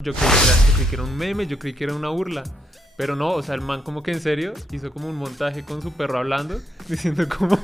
Yo creí, que era, yo creí que era un meme, yo creí que era una burla. Pero no, o sea, el man como que en serio hizo como un montaje con su perro hablando, diciendo como,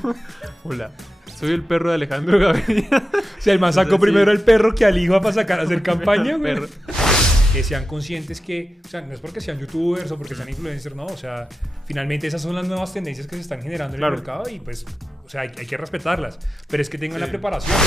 hola, soy el perro de Alejandro Gaviria. O sea, el man sacó primero el perro que al hijo para sacar a hacer campaña, güey. Que sean conscientes que, o sea, no es porque sean youtubers o porque sean influencers, no, o sea, finalmente esas son las nuevas tendencias que se están generando en Claro. el mercado y pues, o sea, hay, hay que respetarlas, pero es que tengan la Sí. preparación.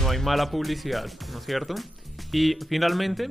no hay mala publicidad, ¿no es cierto? Y finalmente,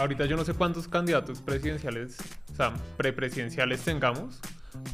ahorita yo no sé cuántos candidatos presidenciales, o sea, prepresidenciales tengamos,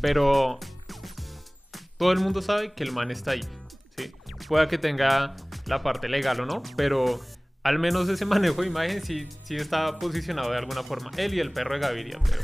pero todo el mundo sabe que el man está ahí, ¿sí? Pueda que tenga la parte legal o no, pero al menos ese manejo de imagen sí, sí está posicionado de alguna forma. Él y el perro de Gaviria,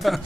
pero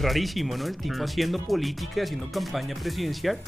Rarísimo, ¿no? El tipo Mm. haciendo política, haciendo campaña presidencial,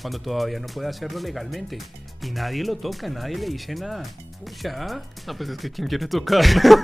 cuando todavía no puede hacerlo legalmente. Y nadie lo toca, nadie le dice nada. Pucha, no, pues es que quién quiere tocarlo.